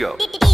go.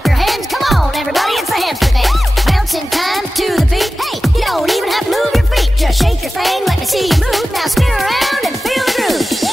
Clap your hands. Come on, everybody, it's the hamster dance. Bounce in time to the beat. Hey, you don't even have to move your feet. Just shake your thing, let me see you move. Now spin around and feel the groove.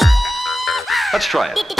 Let's try it.